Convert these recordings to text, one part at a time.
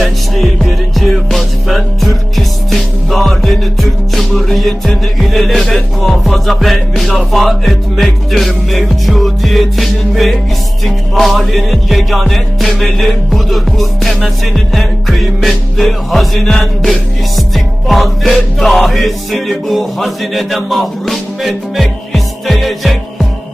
Birinci vazifen Türk istiklalini Türk Cumhuriyetini ilelebet muhafaza ve müdafaa etmektir. Mevcudiyetinin ve istikbalinin yegane temeli budur. Bu temel senin en kıymetli hazinendir. İstikbalde dahi seni bu hazineden mahrum etmek isteyecek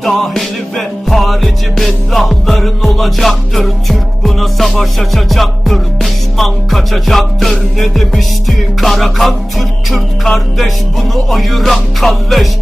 Dahili ve harici beddahların olacaktır. Türk uğruna savaş açacaktır Düşman kaçacaktır. Ne demişti Karakan? Türk Kürt kardeş Bunu ayıran kalleş.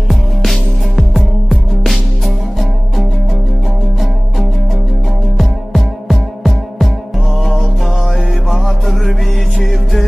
Altay Bahadır bir çifti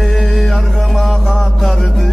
yargıma katardı